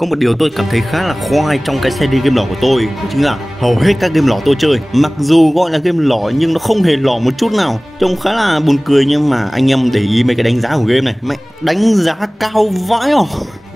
có một điều tôi cảm thấy khá là khoai trong cái series game lỏ của tôi, đó chính là hầu hết các game lỏ tôi chơi, mặc dù gọi là game lỏ nhưng nó không hề lỏ một chút nào, trông khá là buồn cười nhưng mà anh em để ý mấy cái đánh giá của game này. Mẹ, đánh giá cao vãi à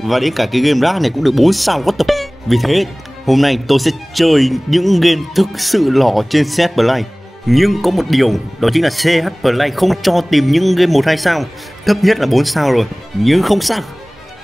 và đến cả cái game rác này cũng được 4 sao, what the vì thế, hôm nay tôi sẽ chơi những game thực sự lỏ trên set Play. Nhưng có một điều, đó chính là CH Play không cho tìm những game 1 2 sao. Thấp nhất là 4 sao rồi, nhưng không sao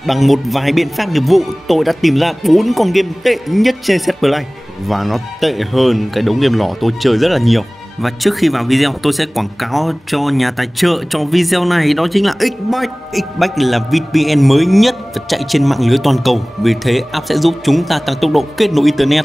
bằng một vài biện pháp nghiệp vụ tôi đã tìm ra bốn con game tệ nhất trên CH Play. Và nó tệ hơn cái đống game lỏ tôi chơi rất là nhiều. Và trước khi vào video tôi sẽ quảng cáo cho nhà tài trợ cho video này. Đó chính là Xbyte Xbyte là VPN mới nhất và chạy trên mạng lưới toàn cầu. Vì thế app sẽ giúp chúng ta tăng tốc độ kết nối internet.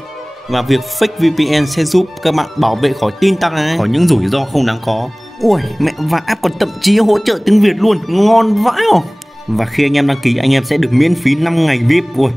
Và việc fake VPN sẽ giúp các bạn bảo vệ khỏi tin tặc này. Khỏi những rủi ro không đáng có. Ui mẹ và app còn thậm chí hỗ trợ tiếng Việt luôn. Ngon vãi không và khi anh em đăng ký, anh em sẽ được miễn phí 5 ngày VIP ui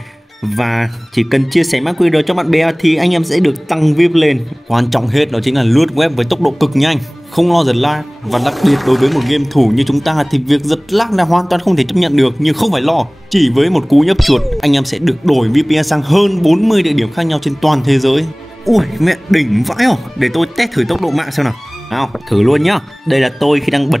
và chỉ cần chia sẻ mã QR cho bạn bè thì anh em sẽ được tăng VIP lên. Quan trọng hết đó chính là lướt web với tốc độ cực nhanh, không lo giật lag và đặc biệt đối với một game thủ như chúng ta thì việc giật lag là hoàn toàn không thể chấp nhận được, nhưng không phải lo. Chỉ với một cú nhấp chuột, anh em sẽ được đổi VPN sang hơn 40 địa điểm khác nhau trên toàn thế giới. Ui, mẹ đỉnh vãi không để tôi test thử tốc độ mạng xem nào. Nào, thử luôn nhá. Đây là tôi khi đang bật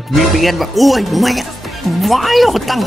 VPN và ui, mẹ! Vãi rồi, tăng.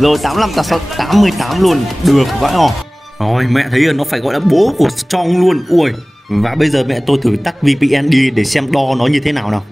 Rồi 85 86 88 luôn. Được, vãi rồi rồi, mẹ thấy rồi nó phải gọi là bố của Strong luôn. Ui, và bây giờ mẹ tôi thử tắt VPN đi để xem đo nó như thế nào nào.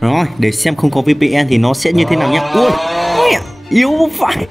Rồi, để xem không có VPN thì nó sẽ như thế nào nhá. Ui mẹ yếu phải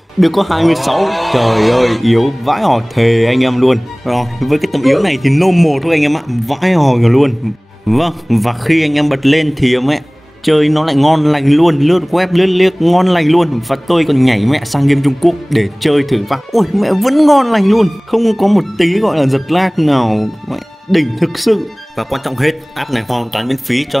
được có 26 Trời ơi, yếu vãi hò thề anh em luôn. Rồi, với cái tầm yếu này thì normal thôi anh em ạ. Vãi hò luôn. Vâng và khi anh em bật lên thì mẹ chơi nó lại ngon lành luôn, lướt web, lướt liếc, ngon lành luôn. Và tôi còn nhảy mẹ sang game Trung Quốc để chơi thử và ôi, mẹ vẫn ngon lành luôn. Không có một tí gọi là giật lag nào, mẹ, đỉnh thực sự. Và quan trọng hết, app này hoàn toàn miễn phí cho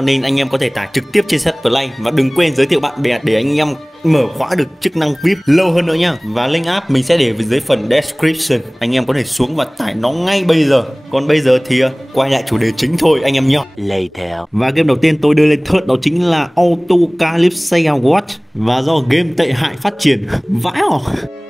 nên anh em có thể tải trực tiếp trên set play. Và đừng quên giới thiệu bạn bè để anh em mở khóa được chức năng VIP lâu hơn nữa nha. Và link app mình sẽ để dưới phần description. Anh em có thể xuống và tải nó ngay bây giờ. Còn bây giờ thì uh, quay lại chủ đề chính thôi anh em nhé Later. và game đầu tiên tôi đưa lên thớt đó chính là Auto Calypso Watch. Và do game tệ hại phát triển vãi hò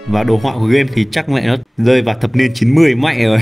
và đồ họa của game thì chắc mẹ nó rơi vào thập niên 90 mẹ rồi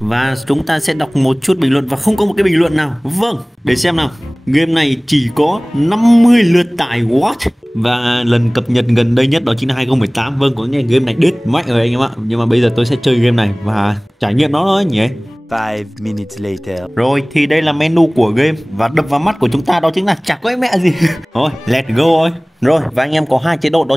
và chúng ta sẽ đọc một chút bình luận và không có một cái bình luận nào. Vâng, để xem nào Game này chỉ có 50 lượt tải What Và lần cập nhật gần đây nhất đó chính là 2018 Vâng, có nghĩa game này đứt mạnh rồi anh em ạ. Nhưng mà bây giờ tôi sẽ chơi game này và trải nghiệm nó thôi nhỉ. Five minutes later. rồi thì đây là menu của game và đập vào mắt của chúng ta đó chính là chả có mẹ gì. Thôi let's go thôi. Rồi và anh em có hai chế độ đó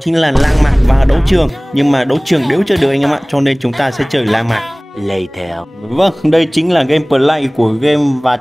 chính là lang mạc và đấu trường. Nhưng mà đấu trường đều chơi được anh em ạ Cho nên chúng ta sẽ chơi lang mạc. Later. Vâng, đây chính là game play của game và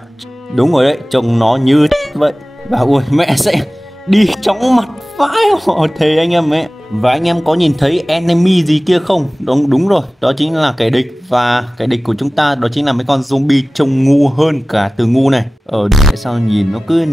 đúng rồi đấy, trông nó như vậy. Và ui mẹ sẽ đi chóng mặt vãi họ thề anh em mẹ. Và anh em có nhìn thấy enemy gì kia không? Đúng đúng rồi, đó chính là kẻ địch và kẻ địch của chúng ta đó chính là mấy con zombie trông ngu hơn cả từ ngu này. ở tại sao nhìn nó cứ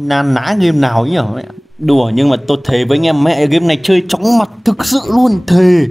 na ná game nào ấy nhỉ mẹ. Đùa nhưng mà tôi thề với anh em mẹ game này chơi chóng mặt thực sự luôn thề.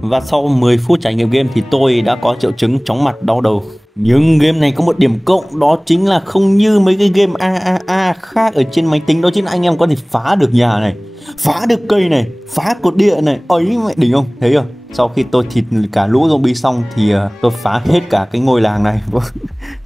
Và sau 10 phút trải nghiệm game thì tôi đã có triệu chứng chóng mặt đau đầu nhưng game này có một điểm cộng đó chính là không như mấy cái game AAA khác ở trên máy tính. Đó chính là anh em có thể phá được nhà này Phá được cây này, phá cột điện này. Ấy mẹ đỉnh không, thấy không Sau khi tôi thịt cả lũ zombie xong thì ờ, tôi phá hết cả cái ngôi làng này.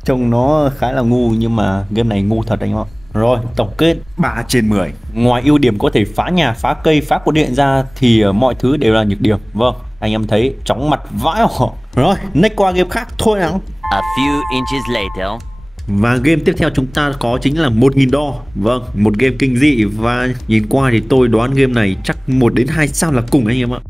Trông nó khá là ngu nhưng mà game này ngu thật anh em ạ. Rồi, tổng kết. 3 trên 10 Ngoài ưu điểm có thể phá nhà, phá cây, phá cột điện ra Thì ờ, mọi thứ đều là nhược điểm. Vâng, anh em thấy chóng mặt vãi họ. Rồi, next qua game khác thôi nào. A few inches later. Và game tiếp theo chúng ta có chính là 1.000 đo Vâng, một game kinh dị. Và nhìn qua thì tôi đoán game này chắc 1 đến 2 sao là cùng anh em ạ.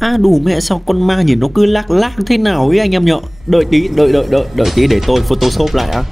À đủ mẹ sao con ma nhìn nó cứ lác lác thế nào ấy anh em nhở? Đợi tí, đợi đợi đợi, đợi tí để tôi photoshop lại á.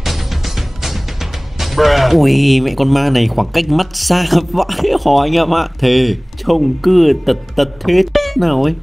Ui mẹ con ma này khoảng cách mắt xa vãi hò anh em ạ. Thề trông cứ tật tật thế nào ấy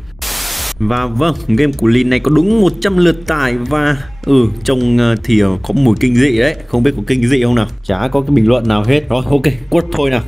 và vâng, game của Lin này có đúng 100 lượt tải và ừ trông ờ, thì ờ, có mùi kinh dị đấy, không biết có kinh dị không nào. Chả có cái bình luận nào hết. Rồi ok, quất thôi nào.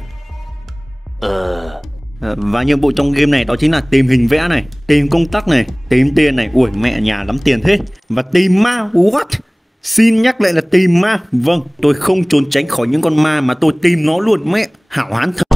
Ờ, Và nhiệm vụ trong game này đó chính là tìm hình vẽ này, tìm công tắc này, tìm tiền này. Ui mẹ nhà lắm tiền thế. Và tìm ma. What? Xin nhắc lại là tìm ma. Vâng, tôi không trốn tránh khỏi những con ma mà tôi tìm nó luôn mẹ. Hảo hán thật.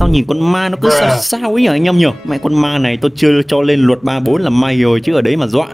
Sao nhìn con ma nó cứ sao sao ấy nhỉ anh em nhỉ mẹ con ma này tôi chưa cho lên luật 34 là may rồi chứ ở đấy mà dọa.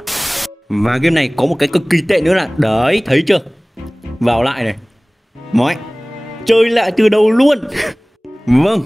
Và game này có một cái cực kỳ tệ nữa là đấy thấy chưa? Vào lại này. Mói chơi lại từ đầu luôn. Vâng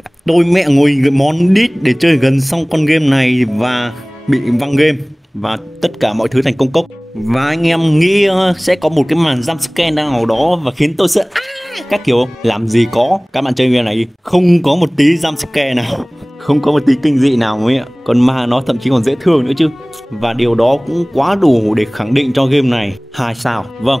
tôi mẹ ngồi món đít để chơi gần xong con game này và bị văng game và tất cả mọi thứ thành công cốc. Và anh em nghĩ ờ, sẽ có một cái màn jump scare nào đó và khiến tôi sợ "À!" các kiểu. Làm gì có các bạn chơi game này không có một tí jump scare nào. Không có một tí kinh dị nào mới ạ. Còn ma nó thậm chí còn dễ thương nữa chứ. Và điều đó cũng quá đủ để khẳng định cho game này. Hai sao. Vâng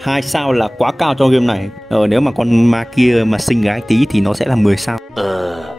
hai sao là quá cao cho game này. Ờ, nếu mà con ma kia mà xinh gái tí thì nó sẽ là 10 sao. Ờ.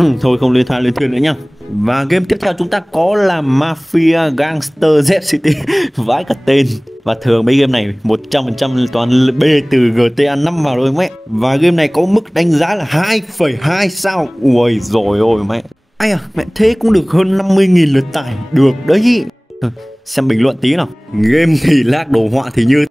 thôi không liên than liên thuyền nữa nhá. Và game tiếp theo chúng ta có là Mafia Gangster Z City. Vãi cả tên. Và thường mấy game này 100% toàn B từ GTA 5 vào thôi mẹ. Và game này có mức đánh giá là 2,2 sao. Ui rồi ôi mẹ. Ai à mẹ thế cũng được hơn 50.000 lượt tải. Được đấy. Thôi, xem bình luận tí nào. Game thì lag đồ họa thì như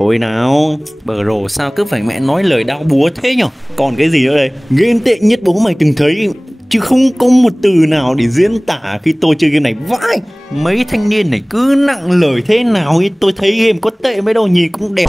Thôi nào Bờ rồ sao cứ phải mẹ nói lời đau búa thế nhở? Còn cái gì nữa đây? Game tệ nhất bố mày từng thấy Chứ không có một từ nào để diễn tả khi tôi chơi game này. Vãi Mấy thanh niên này cứ nặng lời thế nào ấy Tôi thấy game có tệ mấy đâu nhìn cũng đẹp.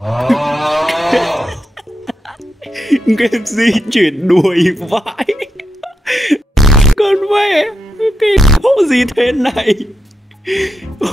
Game di chuyển đuổi vãi. Con mẹ Cái khổ gì thế này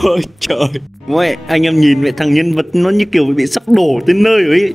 Ôi trời. Mẹ anh em nhìn mẹ thằng nhân vật nó như kiểu bị sắp đổ tới nơi ấy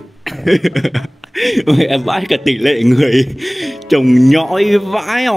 Mẹ vãi cả tỷ lệ người. Chồng nhõi vãi à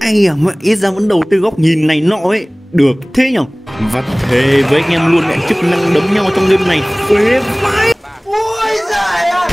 Ây à mẹ ít ra vẫn đầu tư góc nhìn này nọ ấy. Được thế nhở? Và thề với anh em luôn, mẹ chức năng đấm nhau trong game này. Phế vãi. Ôi giời ơi.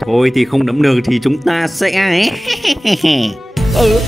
Thôi thì không đấm được thì chúng ta sẽ Ừ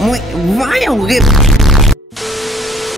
Mẹ, vãi à game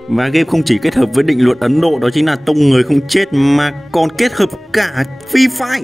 và game không chỉ kết hợp với định luật Ấn Độ đó chính là tông người không chết mà còn kết hợp cả phi phai,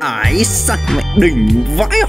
Ái sạch mẹ đỉnh vãi.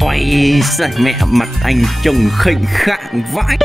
Ôi sạch mẹ mặt anh trông khệnh khạng vãi.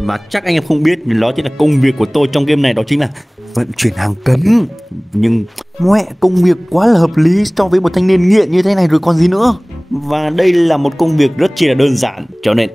Và chắc anh em không biết đó chính là công việc của tôi trong game này đó chính là vận chuyển hàng cấn. Nhưng mẹ công việc quá là hợp lý so với một thanh niên nghiện như thế này rồi còn gì nữa. Và đây là một công việc rất chỉ là đơn giản cho nên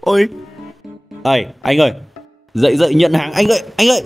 Ôi Ê anh ơi Dậy dậy nhận hàng. Anh ơi Anh ơi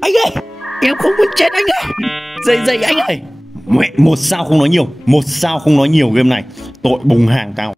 Anh ơi. Em không muốn chết anh ơi. Dậy dậy anh ơi. Mẹ một sao không nói nhiều Một sao không nói nhiều game này. Tội bùng hàng cao.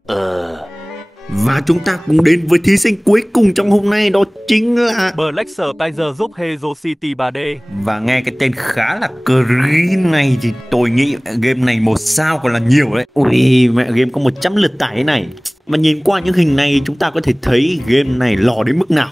Và chúng ta cũng đến với thí sinh cuối cùng trong hôm nay Đó chính là Black Tiger giúp Hero City 3D. Và nghe cái tên khá là green này Thì tôi nghĩ game này một sao còn là nhiều đấy. Ui mẹ game có 100 lượt tải thế này. Và nhìn qua những hình này chúng ta có thể thấy game này lò đến mức nào.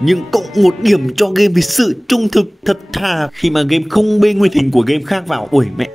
Nhưng cộng một điểm cho game vì sự trung thực thật thà. Khi mà game không bê nguyên hình của game khác vào ui mẹ,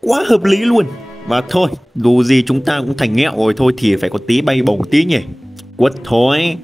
quá hợp lý luôn. Và thôi, dù gì chúng ta cũng thành nghẹo rồi, thôi thì phải có tí bay bổng tí nhỉ. Quất thôi.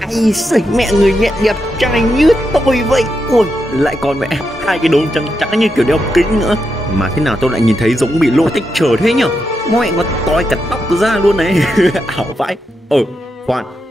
Ai sẩy mẹ người nhẹ đẹp trai như tôi vậy? Ui lại còn mẹ, hai cái đốm trắng trắng như kiểu đeo kính nữa. Mà thế nào tôi lại nhìn thấy giống bị lỗ tích trở thế nhở? Mẹ nó toi cả tóc ra luôn này ảo vãi. Ờ khoan.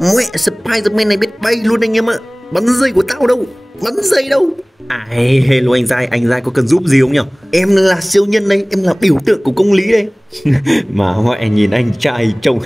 Mẹ Spiderman này biết bay luôn anh em ạ. Bắn dây của tao đâu Bắn dây đâu. Ai hello anh Giai Anh Giai có cần giúp gì không nhỉ? Em là siêu nhân đây Em là biểu tượng của công lý đây. Mà mẹ nhìn anh trai trông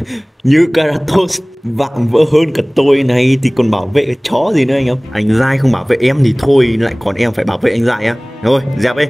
Như Karatos Vạm vỡ hơn cả tôi này Thì còn bảo vệ cái chó gì nữa anh em Anh Giai không bảo vệ em thì thôi Lại còn em phải bảo vệ anh Giai á. Thôi dẹp đi.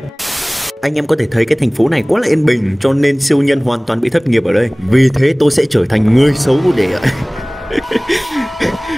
Anh em có thể thấy cái thành phố này quá là yên bình cho nên siêu nhân hoàn toàn bị thất nghiệp ở đây. Vì thế tôi sẽ trở thành người xấu để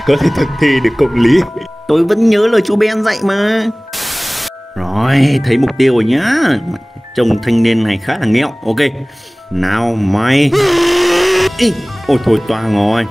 có thể thực thi được công lý. Tôi vẫn nhớ lời chú Ben dạy mà. Rồi thấy mục tiêu rồi nhá. Trông thanh niên này khá là nghẹo. Ok nào mày. Ý, ôi thôi toang rồi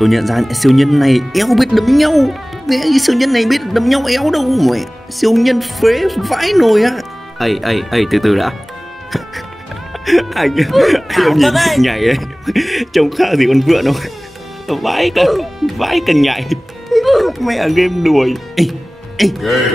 tôi nhận ra mẹ siêu nhân này éo biết đấm nhau. Mẹ cái siêu nhân này biết đấm nhau éo đâu mẹ. Siêu nhân phế vãi nồi á. Ây ây ây từ từ đã. Anh anh nhìn nhảy ấy. Trông khác gì con vượn không vãi cả vãi cả nhảy. Mẹ game đuổi. Ê, ê,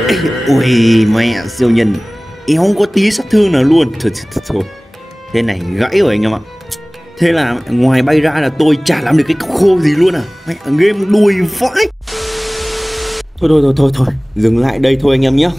ê, ui mẹ siêu nhân. Éo không có tí sát thương nào luôn. Thôi, thôi, thôi, thôi. thế này gãy rồi anh em ạ. Thế là ngoài bay ra là tôi chả làm được cái cọc khô gì luôn à. Mẹ game đuổi vãi. Thôi thôi thôi thôi thôi. Dừng lại đây thôi anh em nhé.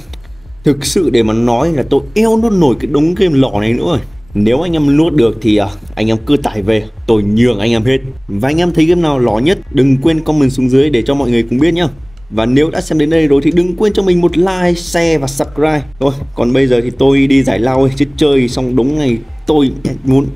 Thực sự để mà nói là tôi eo nuốt nổi cái đống game lỏ này nữa rồi nếu anh em nuốt được thì à, anh em cứ tải về Tôi nhường anh em hết. Và anh em thấy game nào lỏ nhất Đừng quên comment xuống dưới để cho mọi người cùng biết nhá. Và nếu đã xem đến đây rồi thì đừng quên cho mình một like, share và subscribe. Thôi, còn bây giờ thì tôi đi giải lao ấy, chứ chơi xong đúng ngày tôi muốn.